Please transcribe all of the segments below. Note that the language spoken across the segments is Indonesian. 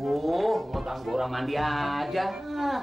Oh, mau ganggu orang mandi aja. Ah,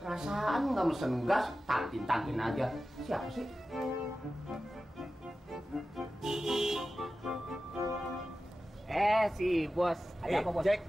Perasaan nggak mesen gas, tantin-tantin aja. Siapa sih? Eh, si bos. Ada Eh, apa, bos? Jack,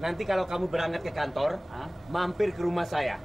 nanti kalau kamu berangkat ke kantor, Hah? mampir ke rumah saya.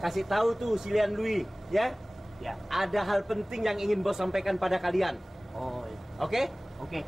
Kasih tahu tuh si Lian Louis, ya? Ya. Ada hal penting yang ingin bos sampaikan pada kalian. Oh, iya. Oke? oke.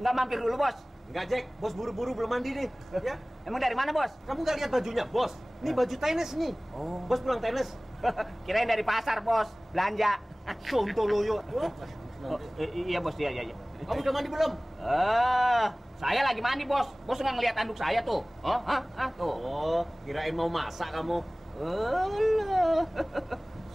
Nggak mampir dulu, bos. Enggak, Jack. Bos buru-buru belum mandi nih. Ya? Emang dari mana, bos? Kamu nggak lihat bajunya, bos? Ini baju tenis nih. Oh. Bos pulang tenis. Kirain dari pasar, bos. Belanja. Sontoloyo. Oh, Oh, i- iya, bos. Iya, iya, iya. kamu udah mandi belum? Eh, saya lagi mandi, bos. Bos nggak ngeliat anduk saya tuh. Oh, hah? Hah? Tuh. Oh, kirain mau masak kamu. Alah.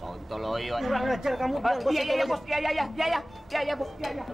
Sontoloyo. Kurang ajar kamu. bilang, Iya, iya, iya, bos. Iya, iya, iya. Iya, iya. Iya, iya, bos. Iya, iya.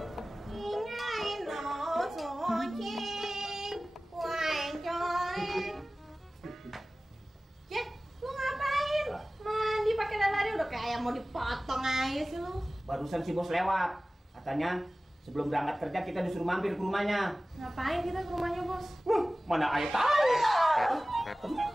Kayak mau dipotong aja sih lu. Barusan si bos lewat. Katanya sebelum berangkat kerja kita disuruh mampir ke rumahnya. Ngapain kita ke rumahnya, Bos? Huh, mana ayah tahu?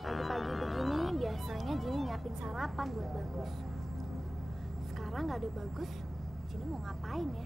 Pagi-pagi begini biasanya Jini nyiapin sarapan buat Bagus. Sekarang nggak ada Bagus, Jini mau ngapain ya?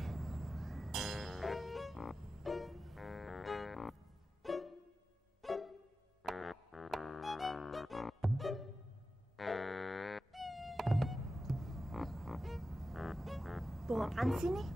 Bau apaan sih nih?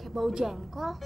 Kayak bau jengkol. Ah.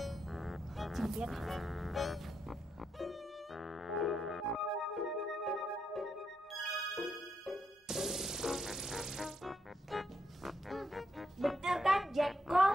Bener kan, jengkol?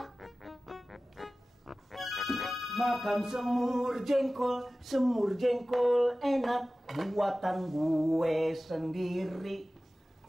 Makan semur jengkol, semur jengkol enak buatan gue sendiri.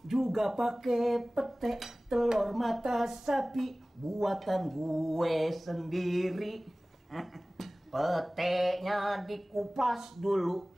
Juga pakai pete telur mata sapi buatan gue sendiri. Petenya dikupas dulu,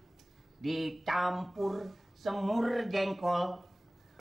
dicampur semur jengkol.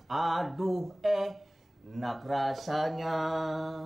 Aduh eh, enak rasanya.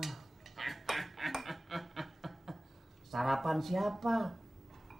Sarapan siapa?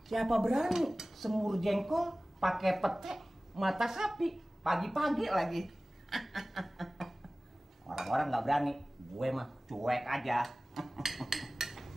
Siapa berani semur jengkol pakai pete mata sapi pagi-pagi lagi? Orang-orang nggak berani, gue mah cuek aja.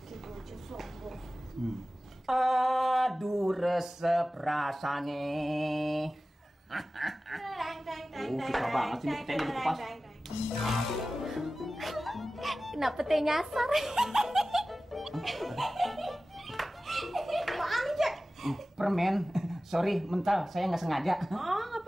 Gitu aja sombong. Hmm. Aduh resep rasanya. Oh, susah banget sih, petenya dikupas. Kenapa teh nyasar? Apaan nih, Jack? Permen, sorry mental, saya nggak sengaja. Oh,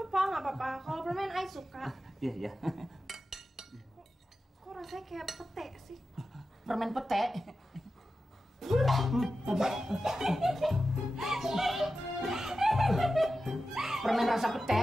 apa-apa. Kalau permen I suka. Iya, iya. Kok rasanya kayak pete sih? Permen pete. Permen rasa pete.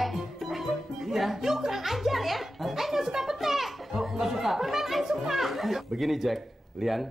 Iya. You kurang ajar ya. I nggak suka pete. Oh, nggak suka. Permen I suka. Begini Jack, Lian,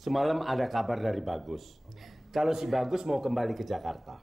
semalam ada kabar dari Bagus. Kalau si Bagus mau kembali ke Jakarta.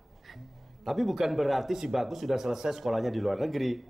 Tapi bukan berarti si Bagus sudah selesai sekolahnya di luar negeri.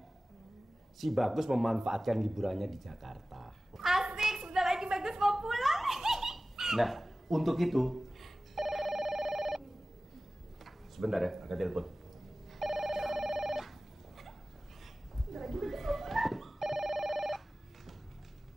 Si Bagus memanfaatkan liburannya di Jakarta. Asik, sebentar lagi Bagus mau pulang. Nah, untuk itu... Sebentar ya, angkat telepon.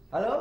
Halo?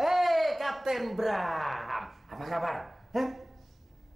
Eh, Kapten Bram. Apa kabar? Hah?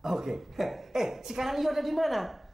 Oke. Eh, sekarang Iyo ada di mana?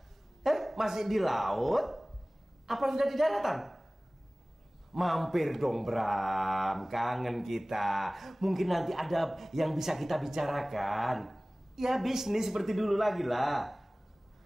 Eh, masih di laut? Apa sudah di daratan? Mampir dong, Bram. Kangen kita. Mungkin nanti ada yang bisa kita bicarakan. Ya, bisnis seperti dulu lagi lah.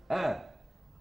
Eh,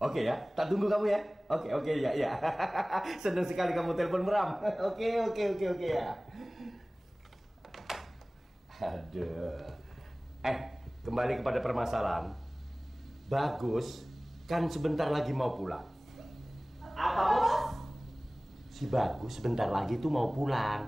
Oke ya, tak tunggu kamu ya. Oke, oke ya, ya. Senang sekali kamu telepon Bram. Oke, oke, oke, oke ya. Aduh. Eh, kembali kepada permasalahan. Bagus, kan sebentar lagi mau pulang. Apa, Bos? Si Bagus sebentar lagi tuh mau pulang.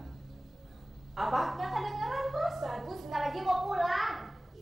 Apa? Nggak kedengeran bos, Bagus sebentar lagi mau pulang.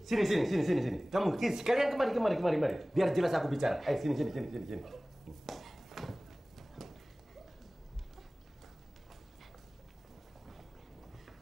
Sini, sini, sini, sini, sini. Kamu, sini, sekalian kemari, kemari, kemari, kemari. Biar jelas aku bicara. Eh, sini, sini, sini, sini, sini.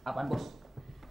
Apaan, Bos?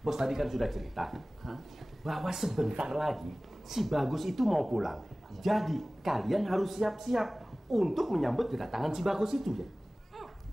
Bos tadi kan sudah cerita Hah? bahwa sebentar lagi si Bagus itu mau pulang. Jadi kalian harus siap-siap untuk menyambut kedatangan si Bagus itu ya.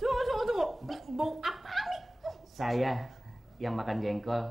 Tunggu, tunggu, tunggu. Bau apa nih? Saya yang makan jengkol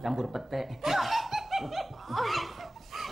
campur pete.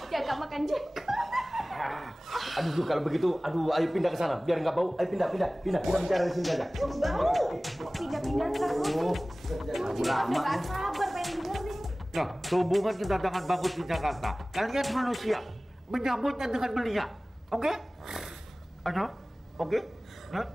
Jaga makan jengkol. Aduh, duh, kalau begitu, aduh, ayo pindah ke sana, biar nggak bau. Ayo pindah, pindah, pindah, kita bicara di sini aja. Bau. Pindah-pindah terus. Oh, udah gak sabar pengen dengerin. Nah, hubungan kedatangan bagus di Jakarta. Kalian harus siap menyambutnya dengan belia. Oke? Ada? Oke? Nah,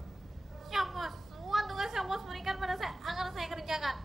Siap, Bos. Semua tugas yang Bos berikan pada saya akan saya kerjakan.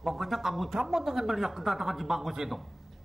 pokoknya kamu sambut dengan belia kedatangan si bagus itu.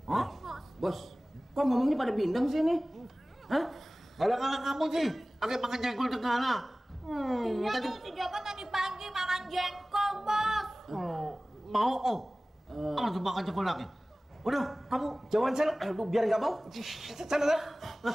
Hah? Bos, kok ngomongnya pada bindeng sih nih? Hah? Kadang-kadang kamu sih, pakai makan jengkol segala. Hmm, Iya tadi, tuh, si Joko tadi pagi makan jengkol, Bos. oh, mau oh. Eh. Langsung makan jengkol lagi. Udah, kamu Jangan sana, aduh, biar nggak bau. Sana, sana.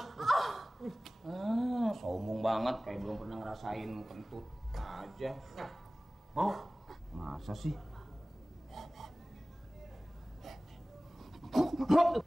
Ah, sombong banget kayak belum pernah ngerasain kentut aja. mau? Masa sih?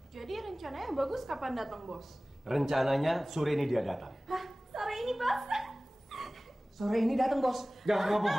Jadi rencananya bagus kapan datang bos? Rencananya sore ini dia datang. Hah, sore ini, Bos. Sore ini datang bos. Jangan ngomong.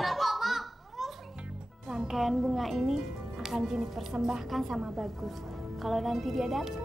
Rangkaian bunga ini akan Jini persembahkan sama Bagus. Kalau nanti dia datang.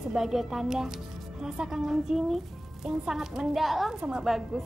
Sebagai tanda rasa kangen Jini yang sangat mendalam sama Bagus.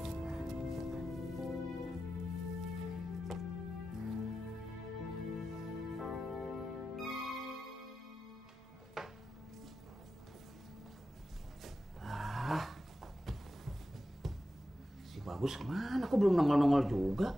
Si bagus ke mana? Kok belum nongol-nongol juga?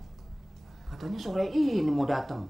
Katanya sore ini mau datang.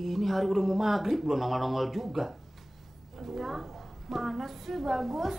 Ini hari udah mau maghrib belum nongol-nongol juga. Iya, mana sih Bagus?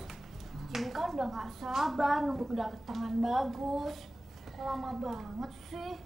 Jini kan udah gak sabar nunggu kedatangan Bagus. Kok lama banget sih?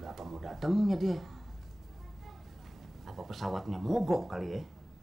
Berapa mau datangnya dia? Apa pesawatnya mogok kali ya?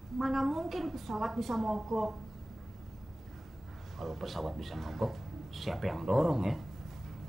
Mana mungkin pesawat bisa mogok? Kalau pesawat bisa mogok, siapa yang dorong ya?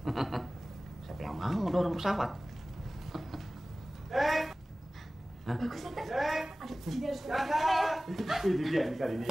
siapa yang mau dorong pesawat? Bagus. Aduh, Jini harus ke mana ya? Ini dia nih kali ini.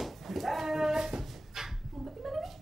Ngumpet di mana nih?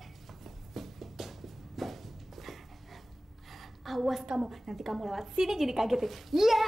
Awas kamu, nanti kamu lewat sini jadi kaget ya. Iya,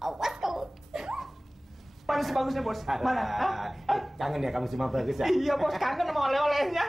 awas kamu. Mana si bagusnya bos? Mana? Eh, Kangen ya kamu sama Bagus ya? Iya bos, kangen sama oleh-olehnya.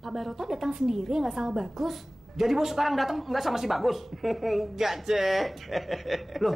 Pak Barota datang sendiri nggak sama Bagus. Jadi bos sekarang datang nggak sama si Bagus? Enggak, Cek. Loh,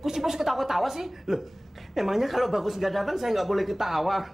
kok si bos ketawa-tawa sih? Loh, emangnya kalau Bagus nggak datang saya nggak boleh ketawa?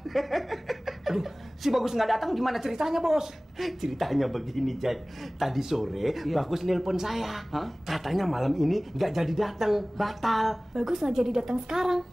Aduh, si Bagus nggak datang gimana ceritanya bos? Ceritanya begini, Jack. Tadi sore Iya. Bagus nelpon saya. Hah? Katanya malam ini nggak jadi datang, batal. Bagus nggak jadi datang sekarang.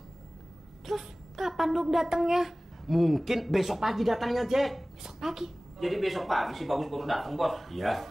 Terus kapan dong datangnya? Mungkin besok pagi datangnya, Jack. Besok pagi. Jadi besok pagi si Bagus baru datang bos. Iya.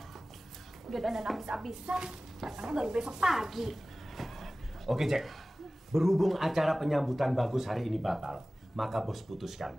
Udah dandan habis-habisan. Datangnya baru besok pagi. Oke, Jack. Berhubung acara penyambutan Bagus hari ini batal, maka bos putuskan.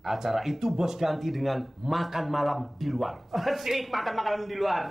Acara itu bos ganti dengan makan malam di luar. Asik makan makanan di luar.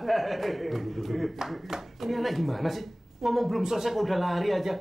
Ini anak gimana sih? Ngomong belum selesai kok udah lari aja.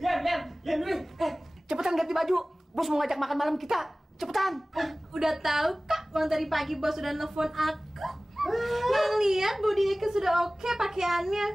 Yan, Yan, Yan. Eh, cepetan ganti baju. Bos mau ngajak makan malam kita. Cepetan. Udah tahu kak, Bang tadi pagi bos udah nelfon aku. Nggak lihat body Eka sudah oke pakaiannya.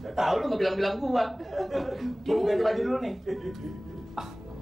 Udah tahu lu nggak bilang-bilang gua. Gua mau ganti baju dulu nih.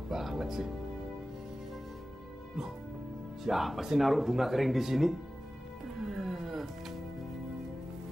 Banget sih. Loh, siapa sih naruh bunga kering di sini?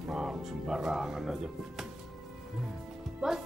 Mau sembarangan aja. Bos,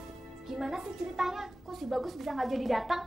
gimana sih ceritanya? Kok si Bagus bisa nggak jadi datang?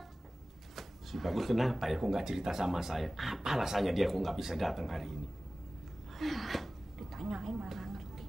Si Bagus kenapa ya kok nggak cerita sama saya? Apa alasannya dia kok nggak bisa datang hari ini? Ditanyain malah ngerti.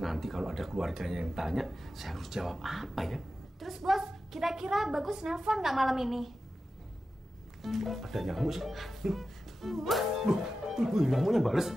Nanti kalau ada keluarganya yang tanya, saya harus jawab apa ya? Terus bos, kira-kira Bagus nelpon nggak malam ini? Ada nyamuk sih. Loh, loh, loh, nyamuknya bales.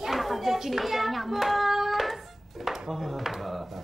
Enak aja Jini dia nyamuk. Bos. Ah,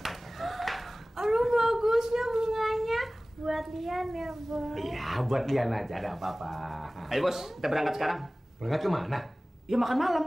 Aduh bagusnya bunganya. Buat Lian ya bos. ya buat Lian aja, ada apa-apa. Ayo bos, kita berangkat sekarang. Berangkat ke mana? Ya makan malam.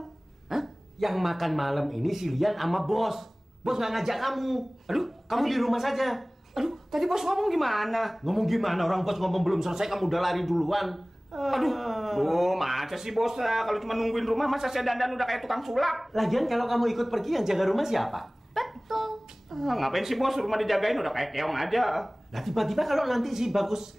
Hah? Yang makan malam ini si Lian sama bos. Bos nggak ngajak kamu. Aduh, Kamu di rumah saja. aduh, Tadi bos ngomong gimana? Ngomong gimana orang bos ngomong belum selesai kamu udah lari duluan. Aduh, Duh, masa sih bos ah? Kalau cuma nungguin rumah, masa saya dandan udah kayak tukang sulap? Lagian kalau kamu ikut pergi yang jaga rumah siapa? Betul. Ah, ngapain sih bos? Rumah dijagain udah kayak keong aja. Nah tiba-tiba kalau nanti si Bagus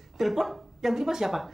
telepon, yang terima siapa?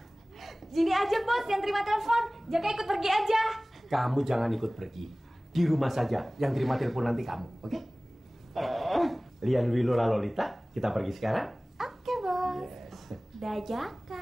Gini aja bos, yang terima telepon. Jaka ikut pergi aja. Kamu jangan ikut pergi. Di rumah saja. Yang terima telepon nanti kamu, oke? Lian Wilura Lolita, kita pergi sekarang. Oke bos. Dah Jaka.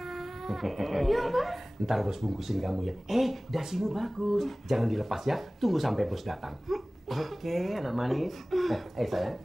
Yuk bos. Ntar bos bungkusin kamu ya. Eh, dasimu bagus. Jangan dilepas ya. Tunggu sampai bos datang. Oke, anak manis. Eh, eh sayang.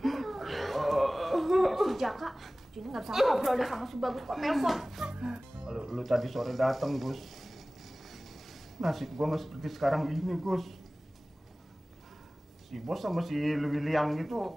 Si Jaka, Jini nggak bisa ngobrol deh sama si Bagus kok telepon. Kalau lu tadi sore datang, Gus. Nasib gua masih seperti sekarang ini, Gus. Si bos sama si Liliang itu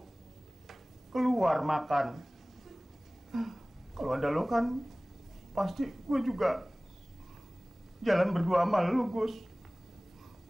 keluar makan. Kalau ada lo kan pasti gue juga jalan berdua sama lu, Gus.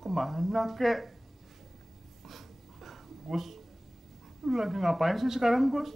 Ke mana, kek? Gus, lu lagi ngapain sih sekarang, Gus?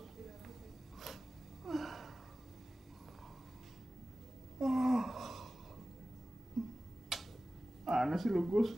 Oh. Mana sih lu, Gus?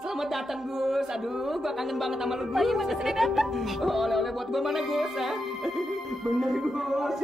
Selamat datang Gus. Aduh, gua kangen banget sama lu Gus. Oh iya, makasih udah datang. Oh, oleh-oleh buat gua mana Gus? Ha? Bener Gus.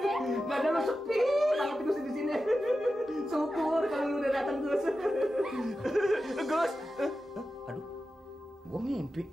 Badan lu sepi banget Gus di sini. Syukur kalau lu udah datang Gus. Gus. Aduh, gua mimpi.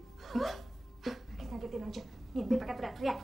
Ngagetin aja. Mimpi pakai teriak-teriak.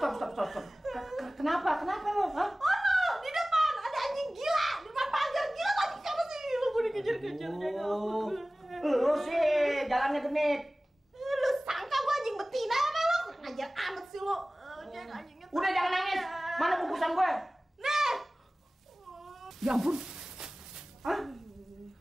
Stop, stop, stop, stop, stop. Ke- ke- Kenapa? Kenapa lo? Hah? Oh no, di depan ada anjing gila di depan pagar gila tadi kamu sih lu gue dikejar-kejar Oh, lu sih jalannya genit. Lu sangka gue anjing betina apa lu? Ngajar amat sih lu. Eh, anjingnya Udah jangan nangis. Mana bungkusan gue? Nih. Ya ampun. Hah?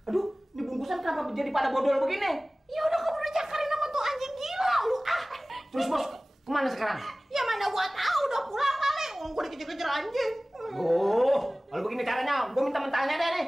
Aduh, di bungkusan kenapa jadi pada bodol begini? Ya udah kamu udah cakarin sama tuh anjing gila lu ah. Terus bos, ke mana sekarang? Gua tahu udah pulang kali. Wong gua dikejar-kejar anjing. Oh, kalau begini caranya, gue minta mentahnya deh nih.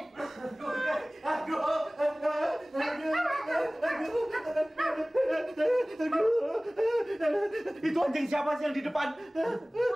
Itu anjing siapa sih yang di depan?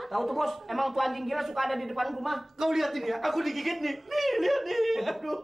Tahu tuh bos, emang tuh anjing gila suka ada di depan rumah. Kau lihat ini ya, aku digigit nih. Nih, lihat nih. Aduh.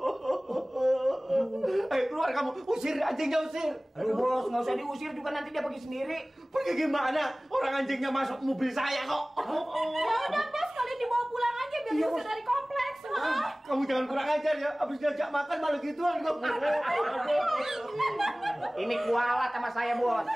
Ayo keluar kamu, usir anjingnya usir. Aduh bos, nggak usah diusir juga nanti dia pergi sendiri. Pergi gimana? Orang anjingnya masuk mobil saya kok. Ya udah bos kalian dibawa pulang aja biar Iya, bisa Bos. dari kompleks. Ah. Kamu jangan kurang ajar ya. Habis diajak makan malah gituan kamu. Ini kualat sama saya bos.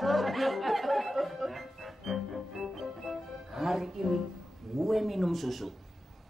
Hari ini gue minum susu,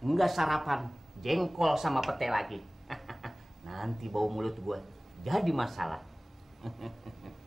enggak sarapan, jengkol sama pete lagi. Nanti bau mulut gue jadi masalah.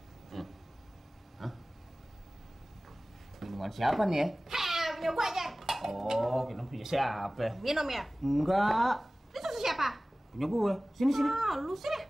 Minuman siapa nih ya? Heh, punya gua aja. Oh, minum punya siapa? Minum ya. Enggak, Ini susu siapa? punya gue. Sini sini. Ah, lu sih deh.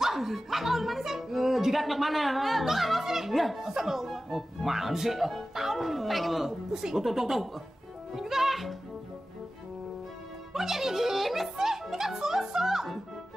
Wah, mana lu mana sih? Eh, jidatnya mana? Tuh kan lu sih. Iya. Sebel gua. Oh, mana sih? Tahu lu kayak gitu pusing. Tuh, tuh, tuh, tuh. Ini juga. Lu jadi gini sih? Ini kan susu.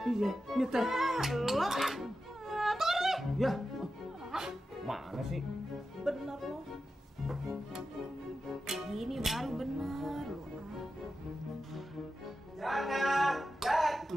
Iya, ini teh. Lu ah. Ah, Tuh kan nih. Ya. Mana sih? Bener lu. Ini baru bener lu. Jangan, Jack.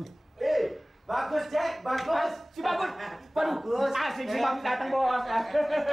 Eh, bagus Jack, bagus. Si bagus. Waduh, Bagus. asik si bagus datang bos.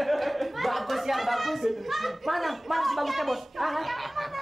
Bagus yang bagus. Mana? Mana si bagusnya bos? Ah,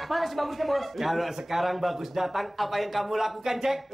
Mana si bagusnya bos? Kalau sekarang bagus datang, apa yang kamu lakukan, Jack?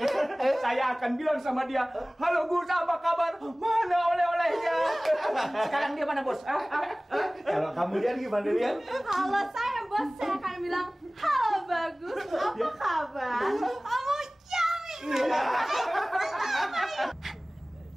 Saya akan bilang sama dia, halo Gus, apa kabar? Mana oleh-olehnya? Sekarang dia mana bos? Ah, ah, ah. Kalau kamu lihat gimana lihat? Kalau saya bos, saya akan bilang, halo bagus, apa kabar? Kamu yummy.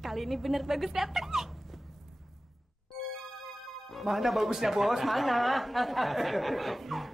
Kali ini bener Bagus datang nih. Mana bagusnya bos? Mana?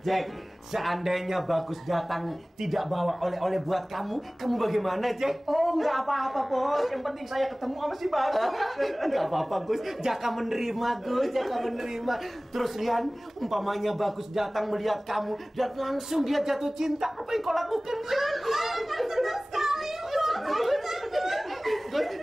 Jack, seandainya Bagus datang tidak bawa oleh-oleh buat kamu, kamu bagaimana, Jack? Oh, nggak apa-apa, Bos. Yang penting saya ketemu sama si Bagus. Enggak apa-apa, Gus. Jaka menerima, Gus. Jaka menerima. Terus Lian, umpamanya Bagus datang melihat kamu dan langsung dia jatuh cinta. Apa yang kau lakukan, Lian?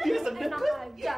Dia sedih. Enak aja.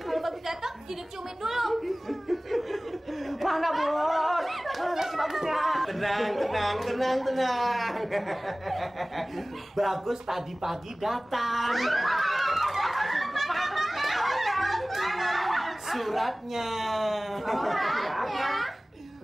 Kalau bagus datang, jadi ciumin dulu. Mana, Bos? Mana si Bagusnya? Tenang, tenang, tenang, tenang. Bagus tadi pagi datang. Suratnya.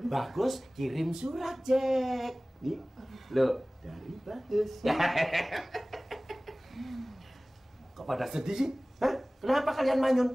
Bagus kirim surat, Jack. Nih, lo dari Bagus. Kok pada sedih sih? Hah? Kenapa kalian manyun?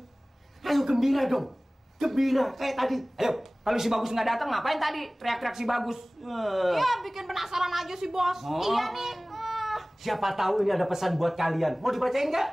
Ayo gembira dong. Gembira kayak tadi. Ayo. Kalau si Bagus nggak datang, ngapain tadi? Teriak-teriak si Bagus. Eh. Ya, bikin penasaran aja sih, Bos. Oh. Iya nih. Ah. Siapa tahu ini ada pesan buat kalian. Mau dibacain nggak?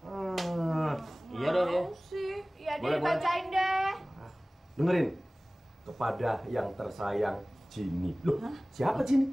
Hmm, Iya deh, ya. Sih. Iya deh, Boleh, bacain deh. dengerin. Kepada yang tersayang Jini. Loh, siapa Jini?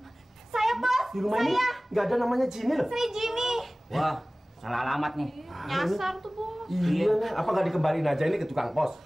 Saya, Bos. Di rumah ini Saya. nggak ada namanya Jini loh. Saya Jimmy. Wah, salah alamat nih. Nyasar tuh, Bos. Iya, nih. apa nggak dikembalin aja ini ke tukang pos?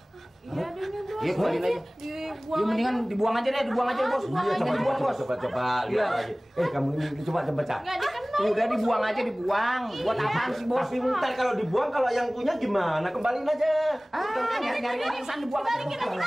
Iya deh Bos. Iya, kembaliin aja. Dibuang Ya mendingan dibuang aja deh, dibuang aja, Bos. Iya, Mendingan coba, dibuang, coba, Bos. coba, coba, lihat Iya. lagi. Eh, kamu ini coba. Nggak dikenal. Udah dibuang aja, dibuang. Buat apaan sih, Bos? Tapi ntar kalau dibuang, kalau yang punya gimana? Kembaliin aja. Ah, nyari-nyari urusan dibuang aja. Balikin aja.